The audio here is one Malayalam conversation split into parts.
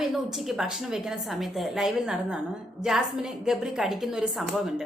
അപ്പൊ ഇന്ന് ഉച്ചയ്ക്ക് ഭക്ഷണം വെക്കുന്ന സമയത്ത് ലൈവിൽ നടന്നാണ് ജാസ്മിന് ഗബ്രി കടിക്കുന്ന ഒരു സംഭവമുണ്ട്.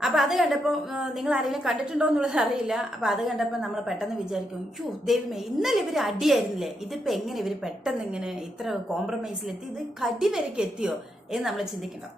അപ്പൊ അത് കണ്ടപ്പോ നിങ്ങൾ ആരെങ്കിലും കണ്ടിട്ടുണ്ടോ എന്നുള്ളത് അറിയില്ല. അപ്പൊ അത് കണ്ടപ്പോ നമ്മൾ പെട്ടെന്ന് വിചാരിക്കും യോ ദൈവമേ ഇന്നലെ ഇവർ അടിയായിരുന്നില്ലേ? ഇതിപ്പോ എങ്ങനെ ഇവർ പെട്ടെന്ന് ഇങ്ങനെ ഇത്ര കോംപ്രമൈസിലെത്തി ഇത് കടി വരയ്ക്ക് എത്തിയോ? എന്ന് നമ്മൾ ചിന്തിക്കണം.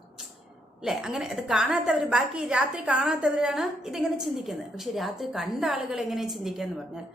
അല്ലെ അങ്ങനെ അത് കാണാത്തവർ ബാക്കി രാത്രി കാണാത്തവരാണ് ഇതിങ്ങനെ ചിന്തിക്കുന്നത്. പക്ഷെ രാത്രി കണ്ട ആളുകൾ എങ്ങനെ ചിന്തിക്കുക എന്ന് പറഞ്ഞാൽ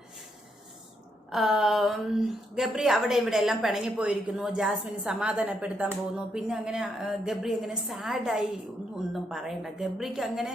ഗബ്രി അവിടെ ഇവിടെ എല്ലാം പിണങ്ങിപ്പോയിരിക്കുന്നു ജാസ്മിന് സമാധാനപ്പെടുത്താൻ പോകുന്നു. പിന്നെ അങ്ങനെ ഗബ്രി അങ്ങനെ സാഡായി ഒന്നും ഒന്നും പറയണ്ട. ഗബ്രിക്ക് അങ്ങനെ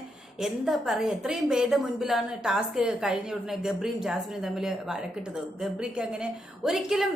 എന്താ പറയുക എത്രയും പേരുടെ മുൻപിലാണ് ടാസ്ക് കഴിഞ്ഞ ഉടനെ ഗബ്രിയും ജാസ്മിനും തമ്മിൽ വഴക്കിട്ടത്. ഗബ്രിക്ക് അങ്ങനെ ഒരിക്കലും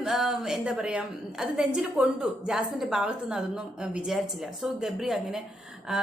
എന്താ പറയുക അത് നെഞ്ചിൽ കൊണ്ടു. ജാസ്മിന്റെ ഭാഗത്തു നിന്ന് അതൊന്നും വിചാരിച്ചില്ല. സോ ഗബ്രി അങ്ങനെ ആ,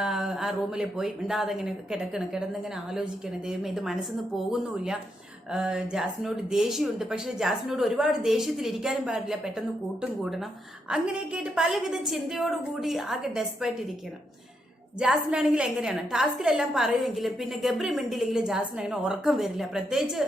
റൂമിൽ പോയി മിണ്ടാതെ ഇങ്ങനെ കിടക്കണം. കിടന്നിങ്ങനെ ആലോചിക്കണം. ദൈവമേ ഇത് മനസ്സിൽ നിന്ന് പോകുന്നുമില്ല. ജാസ്മിനോട് ദേഷ്യമുണ്ട്. പക്ഷെ ജാസ്മിനോട് ഒരുപാട് ദേഷ്യത്തിൽ ഇരിക്കാനും പാടില്ല. പെട്ടെന്ന് കൂട്ടും കൂടണം. അങ്ങനെയൊക്കെ ആയിട്ട് പലവിധ ചിന്തയോടുകൂടി ആകെ ഡെസ്പൈറ്റ് ഇരിക്കണം. ജാസ്മിനാണെങ്കിൽ എങ്ങനെയാണ്? ടാസ്കിലെല്ലാം പറയുമെങ്കിലും പിന്നെ ഗബ്രി മിണ്ടില്ലെങ്കിൽ ജാസ്മിൻ അങ്ങനെ ഉറക്കം വരില്ല. പ്രത്യേകിച്ച്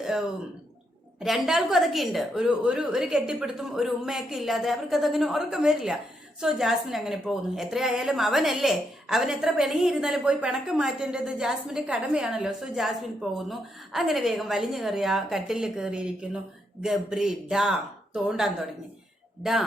രണ്ടാൾക്കും അതൊക്കെ ഉണ്ട്. ഒരു ഒരു ഒരു കെട്ടിപ്പിടുത്തും ഒരു ഉമ്മയൊക്കെ ഇല്ലാതെ അവർക്ക് അതങ്ങനെ ഉറക്കം വരില്ല. സോ ജാസ്മിൻ അങ്ങനെ പോകുന്നു. എത്രയായാലും അവനല്ലേ? അവൻ എത്ര പിണങ്ങിയിരുന്നാലും പോയി പിണക്കം മാറ്റേണ്ടത് ജാസ്മിന്റെ കടമയാണല്ലോ. സോ ജാസ്മിൻ പോകുന്നു. അങ്ങനെ വേഗം വലിഞ്ഞു കയറി ആ കട്ടിലിൽ കയറിയിരിക്കുന്നു. ഗബ്രി ഡാ തോണ്ടാൻ തുടങ്ങി. ഡാ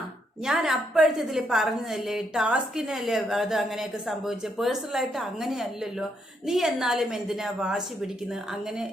ഞാൻ അപ്പോഴത്തെ ഇതിൽ പറഞ്ഞതല്ലേ ടാസ്കിനല്ലേ അത് അങ്ങനെയൊക്കെ സംഭവിച്ചത് പേഴ്സണലായിട്ട് അങ്ങനെയല്ലല്ലോ. നീ എന്നാലും എന്തിനാ വാശി പിടിക്കുന്നത് അങ്ങനെ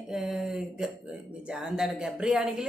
എന്താണ് ഗബ്രി ആണെങ്കിൽ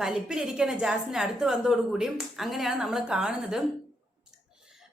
കലിപ്പിലിരിക്കണ ജാസ്മിൻ അടുത്ത് വന്നതോടുകൂടിയും അങ്ങനെയാണ് നമ്മൾ കാണുന്നത്.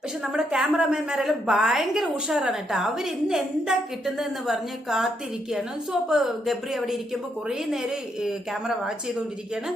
പക്ഷെ നമ്മുടെ ക്യാമറമാൻമാരെല്ലാം ഭയങ്കര ഉഷാറാണ് കേട്ടോ. അവർ ഇന്ന് എന്താ കിട്ടുന്നതെന്ന് പറഞ്ഞ് കാത്തിരിക്കുകയാണ്. സോ അപ്പോൾ ഗബ്രി അവിടെ ഇരിക്കുമ്പോൾ കുറേ നേരം ക്യാമറ വാച്ച് ചെയ്തുകൊണ്ടിരിക്കുകയാണ്.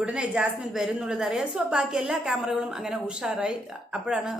ഉടനെ ജാസ്മിൻ വരുന്നുള്ളത് അറിയാം. സോ ബാക്കി എല്ലാ ക്യാമറകളും അങ്ങനെ ഉഷാറായി. അപ്പോഴാണ്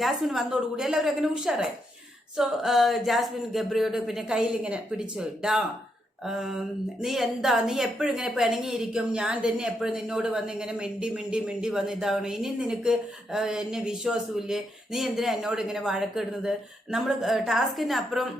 ജാസ്മിൻ വന്നതോടുകൂടി എല്ലാവരും അങ്ങനെ ഉഷാറായി. സോ ജാസ്മിൻ ഗബ്രിയോട് പിന്നെ കയ്യിൽ ഇങ്ങനെ പിടിച്ചു ഡാ നീ എന്താ നീ എപ്പോഴും ഇങ്ങനെ പിണങ്ങിയിരിക്കും. ഞാൻ തന്നെ എപ്പോഴും നിന്നോട് വന്ന് ഇങ്ങനെ മിണ്ടി മിണ്ടി മിണ്ടി വന്ന് ഇതാവണം. ഇനി നിനക്ക് എന്നെ വിശ്വാസമില്ലേ? നീ എന്തിനാ എന്നോട് ഇങ്ങനെ വഴക്കിടുന്നത്? നമ്മൾ ടാസ്കിന് അപ്പുറം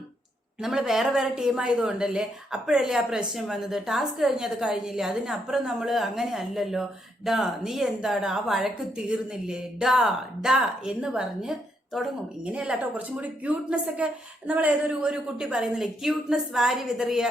നമ്മൾ വേറെ വേറെ ടീമായതുകൊണ്ടല്ലേ അപ്പോഴല്ലേ ആ പ്രശ്നം വന്നത്? ടാസ്ക് കഴിഞ്ഞ് അത് കഴിഞ്ഞില്ലേ? അതിനപ്പുറം നമ്മൾ അങ്ങനെ അല്ലല്ലോ. ഡാ നീ എന്താടാ? ആ വഴക്ക് തീർന്നില്ലേ? ഡാ ഡാ എന്ന് പറഞ്ഞ് തുടങ്ങും. ഇങ്ങനെയല്ല കേട്ടോ കുറച്ചും കൂടി ക്യൂട്ട്നെസ് ഒക്കെ നമ്മൾ ഏതൊരു ഒരു കുട്ടി പറയുന്നില്ലേ ക്യൂട്ട്നെസ് വാരി വിതറിയ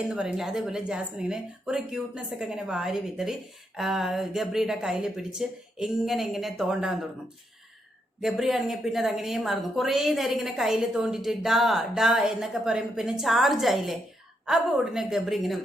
എന്ന് പറയുന്നില്ലേ അതേപോലെ ജാസ്മിൻ ഇങ്ങനെ കുറെ ക്യൂട്ട്നെസ് ഒക്കെ ഇങ്ങനെ വാരി വിതറി ഗബ്രിയുടെ കയ്യിൽ പിടിച്ച് ഇങ്ങനെ ഇങ്ങനെ തോണ്ടാൻ തുടങ്ങും. ഗബ്രി ആണെങ്കിൽ പിന്നെ അത് അങ്ങനെയേ മറന്നു. കുറേ നേരം ഇങ്ങനെ കയ്യിൽ തോണ്ടിട്ട് ഡാ ഡാ എന്നൊക്കെ പറയുമ്പോൾ പിന്നെ ചാർജ് ആയില്ലേ? അപ്പോൾ ഉടനെ ഗബ്രി ഇങ്ങനെ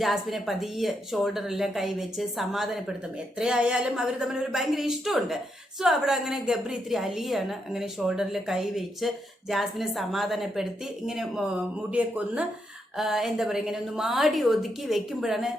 ജാസ്മിനെ പതിയെ ഷോൾഡറെല്ലാം കൈവച്ച് സമാധാനപ്പെടുത്തും. എത്രയായാലും അവർ തമ്മിൽ ഒരു ഭയങ്കര ഇഷ്ടമുണ്ട്. സോ അവിടെ അങ്ങനെ ഗബ്രി ഇത്തിരി അലിയാണ്. അങ്ങനെ ഷോൾഡറിൽ കൈവച്ച് ജാസ്മിനെ സമാധാനപ്പെടുത്തി ഇങ്ങനെ മുടിയെ കൊന്ന് എന്താ പറയുക ഇങ്ങനെ ഒന്ന് മാടി ഒതുക്കി വെക്കുമ്പോഴാണ്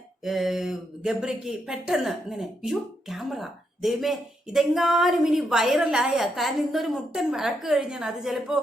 ഗബ്രിക്ക് പെട്ടെന്ന് ഇങ്ങനെ അയ്യോ ക്യാമറ ദൈവമേ ഇതെങ്ങാനും ഇനി വൈറലായ കാരണം ഇന്നൊരു മുട്ടൻ വഴക്ക് കഴിഞ്ഞാണ്. അത് ചിലപ്പോൾ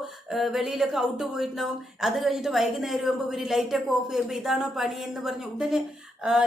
വെളിയിലൊക്കെ ഔട്ട് പോയിട്ടുണ്ടാവും. അത് കഴിഞ്ഞിട്ട് വൈകുന്നേരം ആകുമ്പോൾ ഇവർ ലൈറ്റൊക്കെ ഓഫ് ചെയ്യുമ്പോൾ ഇതാണോ പണി എന്ന് പറഞ്ഞ് ഉടനെ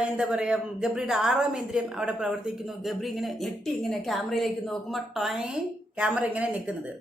എന്താ പറയുക ഗബ്രിയുടെ ആറാം ഇന്ദ്രിയം അവിടെ പ്രവർത്തിക്കുന്നു. ഗബ്രി ഇങ്ങനെ ഞെട്ടി ഇങ്ങനെ ക്യാമറയിലേക്ക് നോക്കുമ്പോൾ ടൈം ക്യാമറ ഇങ്ങനെ നിൽക്കുന്നത്.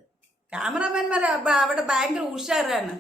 ക്യാമറാമാൻമാർ അവിടെ ഭയങ്കര ഉഷാറാണ്.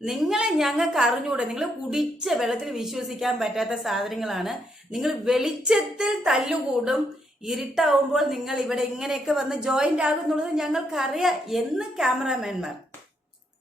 നിങ്ങളെ ഞങ്ങൾക്ക് അറിഞ്ഞുകൂടെ നിങ്ങൾ കുടിച്ച വെള്ളത്തിൽ വിശ്വസിക്കാൻ പറ്റാത്ത സാധനങ്ങളാണ്. നിങ്ങൾ വെളിച്ചത്തിൽ തല്ലുകൂടും. ഇരുട്ടാവുമ്പോൾ നിങ്ങൾ ഇവിടെ ഇങ്ങനെയൊക്കെ വന്ന് ജോയിന്റ് ആകുന്നുള്ളത് ഞങ്ങൾക്കറിയാം എന്ന് ക്യാമറാമാൻമാർ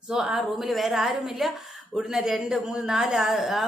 സോ ആ റൂമിൽ വേറെ ആരുമില്ല. ഉടനെ രണ്ട് മൂന്ന് നാല് ആ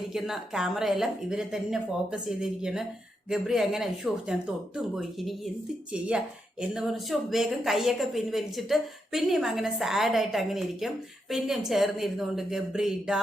ഇരിക്കുന്ന ക്യാമറയെല്ലാം ഇവരെ തന്നെ ഫോക്കസ് ചെയ്തിരിക്കുകയാണ്. ഗബ്രി അങ്ങനെ ഷോ ഞാൻ തൊട്ടും പോയി. ഇനി എന്ത് ചെയ്യാ? എന്ന് പറഞ്ഞു ഷോ വേഗം കൈയൊക്കെ പിൻവലിച്ചിട്ട് പിന്നെയും അങ്ങനെ സാഡായിട്ട് അങ്ങനെ ഇരിക്കും. പിന്നെയും ചേർന്നിരുന്നുകൊണ്ട് ഗബ്രി ഡാ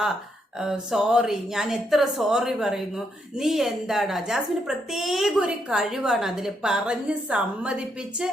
സോറി ഞാൻ എത്ര സോറി പറയുന്നു. നീ എന്താടാ? ജാസ്മിന് പ്രത്യേക ഒരു കഴിവാണ് അതിൽ പറഞ്ഞ് സമ്മതിപ്പിച്ച്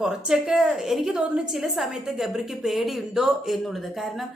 കുറച്ചൊക്കെ എനിക്ക് തോന്നുന്നു ചില സമയത്ത് ഗബ്രിക്ക് പേടിയുണ്ടോ എന്നുള്ളത്. കാരണം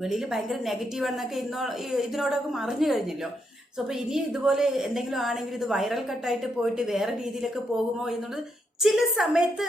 വെളിയിൽ ഭയങ്കര നെഗറ്റീവാണെന്നൊക്കെ ഇന്നോ ഇതിനോടൊക്കെ മറിഞ്ഞു കഴിഞ്ഞല്ലോ. സോ അപ്പോൾ ഇനി ഇതുപോലെ എന്തെങ്കിലും ആണെങ്കിൽ ഇത് വൈറൽ കട്ടായിട്ട് പോയിട്ട് വേറെ രീതിയിലൊക്കെ പോകുമോ എന്നുള്ളത് ചില സമയത്ത്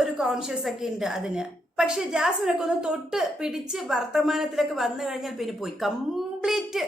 ഒരു കോൺഷ്യസ് ഒക്കെ ഉണ്ട് അതിന്. പക്ഷെ ജാസ്മിനൊക്കെ ഒന്ന് തൊട്ട് പിടിച്ച് വർത്തമാനത്തിലൊക്കെ വന്നു കഴിഞ്ഞാൽ പിന്നെ പോയി. കംപ്ലീറ്റ്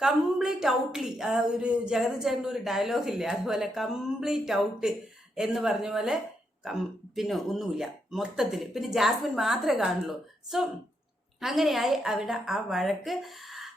കംപ്ലീറ്റ് ഔട്ട്ലി ആ ഒരു ജഗത് ചേട്ടന്റെ ഒരു ഡയലോഗ് ഇല്ലേ? അതുപോലെ കംപ്ലീറ്റ് ഔട്ട് എന്ന് പറഞ്ഞ പോലെ പിന്നെ ഒന്നുമില്ല. മൊത്തത്തിൽ പിന്നെ ജാസ്മിൻ മാത്രമേ കാണുള്ളൂ. സോ അങ്ങനെയായി അവിടെ ആ വഴക്ക്.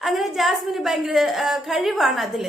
അങ്ങനെ ജാസ്മിന് ഭയങ്കര കഴിവാണ് അതിൽ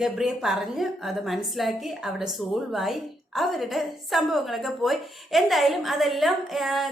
ഗബ്രിയെ പറഞ്ഞ് അത് മനസ്സിലാക്കി അവിടെ സോൾവായി അവരുടെ സംഭവങ്ങളൊക്കെ പോയി. എന്തായാലും അതെല്ലാം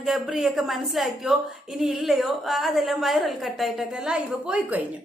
ഗബ്രിയൊക്കെ മനസ്സിലാക്കിയോ ഇനി ഇല്ലയോ അതെല്ലാം വൈറൽ കട്ടായിട്ടൊക്കെ ലൈവ് പോയി കഴിഞ്ഞു.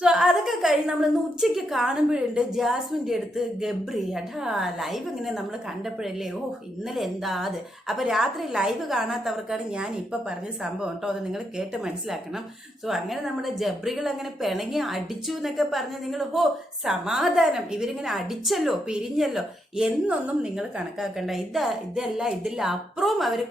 സോ അതൊക്കെ കഴിഞ്ഞ് നമ്മൾ ഇന്ന് ഉച്ചയ്ക്ക് കാണുമ്പോഴുണ്ട് ജാസ്മിന്റെ അടുത്ത് ഗബ്രി അടാ ലൈവ് ഇങ്ങനെ നമ്മൾ കണ്ടപ്പോഴല്ലേ ഓ ഇന്നലെ എന്താ അത്? അപ്പോൾ രാത്രി ലൈവ് കാണാത്തവർക്കാണ് ഞാൻ ഇപ്പോൾ പറഞ്ഞ സംഭവം കേട്ടോ. അത് നിങ്ങൾ കേട്ട് മനസ്സിലാക്കണം. സോ അങ്ങനെ നമ്മുടെ ജബ്രികൾ അങ്ങനെ പിണങ്ങി അടിച്ചു എന്നൊക്കെ പറഞ്ഞ് നിങ്ങൾ ഓ സമാധാനം. ഇവരിങ്ങനെ അടിച്ചല്ലോ പിരിഞ്ഞല്ലോ എന്നൊന്നും നിങ്ങൾ കണക്കാക്കണ്ട. ഇത് ഇതല്ല ഇതിൽ അപ്പുറവും അവർ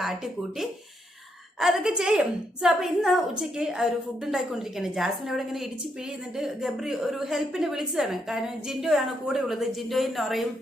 കാട്ടിക്കൂട്ടി അതൊക്കെ ചെയ്യും. സോ അപ്പൊ ഇന്ന് ഉച്ചയ്ക്ക് ഒരു ഫുഡ് ഉണ്ടാക്കിക്കൊണ്ടിരിക്കുകയാണ് ജാസ്മിൻ അവിടെ ഇങ്ങനെ ഇടിച്ച് പിഴിയുന്നിട്ട് ഗബ്രി ഒരു ഹെൽപ്പിന് വിളിച്ചതാണ്. കാരണം ജിൻഡോയാണ് കൂടെ ഉള്ളത്. ജിൻഡോയും നൊറയും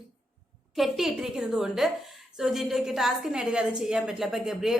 കെട്ടിയിട്ടിരിക്കുന്നത് കൊണ്ട് സോ ജിൻഡോയ്ക്ക് ടാസ്കിനിടയിൽ അത് ചെയ്യാൻ പറ്റില്ല. അപ്പൊ ഗബ്രിയെ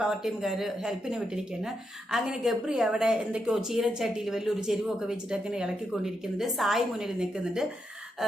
പവർ ടീംകാർ ഹെൽപ്പിന് വിട്ടിരിക്കുകയാണ്. അങ്ങനെ ഗബ്രി അവിടെ എന്തൊക്കെയോ ചീരച്ചട്ടിയിൽ വലിയൊരു ചെരുവൊക്കെ വെച്ചിട്ട് അങ്ങനെ ഇളക്കിക്കൊണ്ടിരിക്കുന്നുണ്ട്. സായി മുന്നിൽ നിൽക്കുന്നുണ്ട്.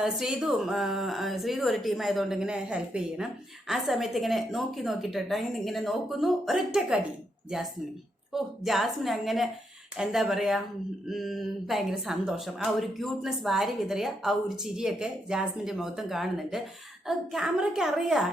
ശ്രീതുവും ശ്രീതു ഒരു ടീമായതുകൊണ്ട് ഇങ്ങനെ ഹെൽപ്പ് ചെയ്യണം. ആ സമയത്ത് ഇങ്ങനെ നോക്കി നോക്കിയിട്ടോ ഇങ്ങനെ നോക്കുന്നു. ഒരൊറ്റക്കടി ജാസ്മിൻ ഓ. ജാസ്മിൻ അങ്ങനെ എന്താ പറയുക ഭയങ്കര സന്തോഷം. ആ ഒരു ക്യൂട്ട്നെസ് വാരി വിതറിയ ആ ഒരു ചിരിയൊക്കെ ജാസ്മിന്റെ മുഖത്തും കാണുന്നുണ്ട്. ക്യാമറയ്ക്ക് അറിയാം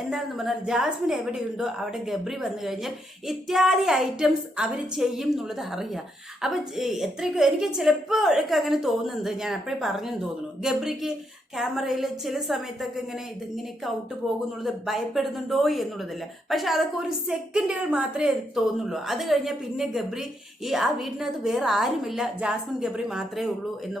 എന്താണെന്ന് പറഞ്ഞാൽ ജാസ്മിൻ എവിടെയുണ്ടോ അവിടെ ഗബ്രി വന്നു കഴിഞ്ഞാൽ ഇത്യാദി ഐറ്റംസ് അവർ ചെയ്യും എന്നുള്ളത് അറിയാം. അപ്പം എത്രയൊക്കെ എനിക്ക് ചിലപ്പോഴൊക്കെ അങ്ങനെ തോന്നുന്നത് ഞാൻ അപ്പോഴേ പറഞ്ഞെന്ന് തോന്നുന്നു. ഗബ്രിക്ക് ക്യാമറയിൽ ചില സമയത്തൊക്കെ ഇങ്ങനെ ഇതിങ്ങനെയൊക്കെ ഔട്ട് പോകുന്നുള്ളത് ഭയപ്പെടുന്നുണ്ടോ എന്നുള്ളതല്ല. പക്ഷെ അതൊക്കെ ഒരു സെക്കൻഡുകൾ മാത്രമേ തോന്നുള്ളൂ. അത് കഴിഞ്ഞാൽ പിന്നെ ഗബ്രി ഈ ആ വീടിനകത്ത് വേറെ ആരുമില്ല. ജാസ്മിൻ ഗബ്രി മാത്രമേ ഉള്ളൂ എന്ന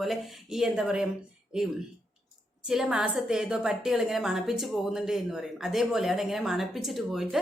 പോലെ ഈ എന്താ പറയുക ഈ ചില മാസത്തെ ഏതോ പട്ടികൾ ഇങ്ങനെ മണപ്പിച്ച് പോകുന്നുണ്ട് എന്ന് പറയും. അതേപോലെയാണ് ഇങ്ങനെ മണപ്പിച്ചിട്ട് പോയിട്ട്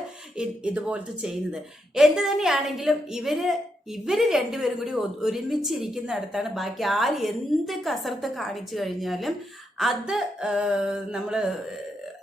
ഇതുപോലത്തെ ചെയ്യുന്നത്. എന്ത് തന്നെയാണെങ്കിലും ഇവർ ഇവർ രണ്ടുപേരും കൂടി ഒരുമിച്ചിരിക്കുന്നിടത്താണ് ബാക്കി ആര് എന്ത് കസർത്ത് കാണിച്ചു കഴിഞ്ഞാലും അത് നമ്മൾ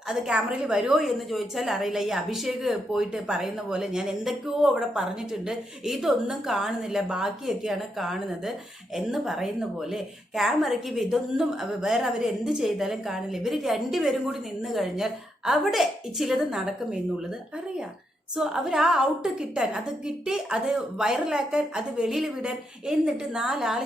അത് ക്യാമറയിൽ വരുമോ എന്ന് ചോദിച്ചാൽ അറിയില്ല. ഈ അഭിഷേക് പോയിട്ട് പറയുന്ന പോലെ ഞാൻ എന്തൊക്കെയോ അവിടെ പറഞ്ഞിട്ടുണ്ട്. ഇതൊന്നും കാണുന്നില്ല. ബാക്കിയൊക്കെയാണ് കാണുന്നത് എന്ന് പറയുന്ന പോലെ ക്യാമറയ്ക്ക് ഇതൊന്നും വേറെ അവർ എന്ത് ചെയ്താലും കാണില്ല. ഇവർ രണ്ടുപേരും കൂടി നിന്ന് കഴിഞ്ഞാൽ അവിടെ ചിലത് നടക്കും എന്നുള്ളത് അറിയാം. സോ അവർ ആ ഔട്ട് കിട്ടാൻ അത് കിട്ടി അത് വൈറലാക്കാൻ അത് വെളിയിൽ വിടാൻ എന്നിട്ട് നാലാൾ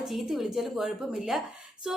ചീത്ത വിളിച്ചാലും കുഴപ്പമില്ല. സോ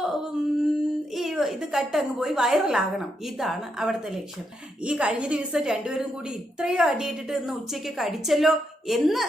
ഈ ഇത് കട്ടങ്ങ് പോയി വൈറലാകണം ഇതാണ് അവിടുത്തെ ലക്ഷ്യം. ഈ കഴിഞ്ഞ ദിവസം രണ്ടുപേരും കൂടി ഇത്രയും അടിയിട്ടിട്ട് ഇന്ന് ഉച്ചയ്ക്ക് കടിച്ചല്ലോ എന്ന്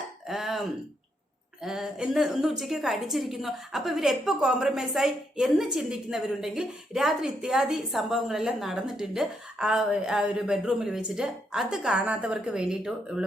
എന്ന് ഒന്ന് ഉച്ചയ്ക്ക് അടിച്ചിരിക്കുന്നു. അപ്പൊ ഇവരെപ്പോ കോംപ്രമൈസ് ആയി എന്ന് ചിന്തിക്കുന്നവരുണ്ടെങ്കിൽ രാത്രി ഇത്യാദി സംഭവങ്ങളെല്ലാം നടന്നിട്ടുണ്ട്. ആ ഒരു ബെഡ്റൂമിൽ വെച്ചിട്ട് അത് കാണാത്തവർക്ക് വേണ്ടിയിട്ട് ഇവൾ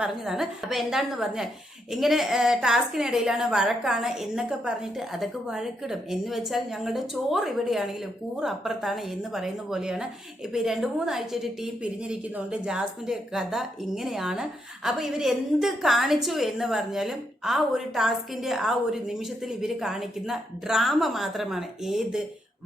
പറഞ്ഞതാണ്. അപ്പൊ എന്താണെന്ന് പറഞ്ഞാൽ ഇങ്ങനെ ടാസ്കിനിടയിലാണ് വഴക്കാണ് എന്നൊക്കെ പറഞ്ഞിട്ട് അതൊക്കെ വഴക്കിടും. എന്ന് വെച്ചാൽ ഞങ്ങളുടെ ചോറ് ഇവിടെയാണെങ്കിലും കൂറ് അപ്പുറത്താണ് എന്ന് പറയുന്ന പോലെയാണ്. ഇപ്പൊ രണ്ടു മൂന്നാഴ്ചയായിട്ട് ടീം പിരിഞ്ഞിരിക്കുന്നതുകൊണ്ട് ജാസ്മിന്റെ കഥ ഇങ്ങനെയാണ്. അപ്പൊ ഇവർ എന്ത് കാണിച്ചു എന്ന് പറഞ്ഞാലും ആ ഒരു ടാസ്കിന്റെ ആ ഒരു നിമിഷത്തിൽ ഇവർ കാണിക്കുന്ന ഡ്രാമ മാത്രമാണ് ഏത്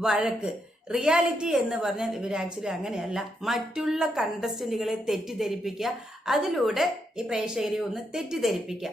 വഴക്ക്. റിയാലിറ്റി എന്ന് പറഞ്ഞാൽ ഇവർ ആക്ച്വലി അങ്ങനെയല്ല. മറ്റുള്ള കണ്ടസ്റ്റന്റുകളെ തെറ്റിദ്ധരിപ്പിക്കുക. അതിലൂടെ ഈ പ്രേക്ഷകരെ ഒന്ന് തെറ്റിദ്ധരിപ്പിക്കുക.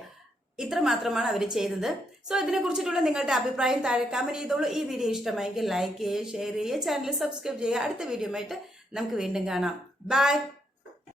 ഇത്ര മാത്രമാണ് അവർ ചെയ്തത്. സോ ഇതിനെ കുറിച്ചിട്ടുള്ള നിങ്ങളുടെ അഭിപ്രായം താഴെ കമന്റ് ചെയ്തോളൂ. ഈ വീഡിയോ ഇഷ്ടമായെങ്കിൽ ലൈക്ക് ചെയ്യുക ഷെയർ ചെയ്യുക ചാനൽ സബ്സ്ക്രൈബ് ചെയ്യുക. അടുത്ത വീഡിയോ ആയിട്ട് നമുക്ക് വീണ്ടും കാണാം. ബൈ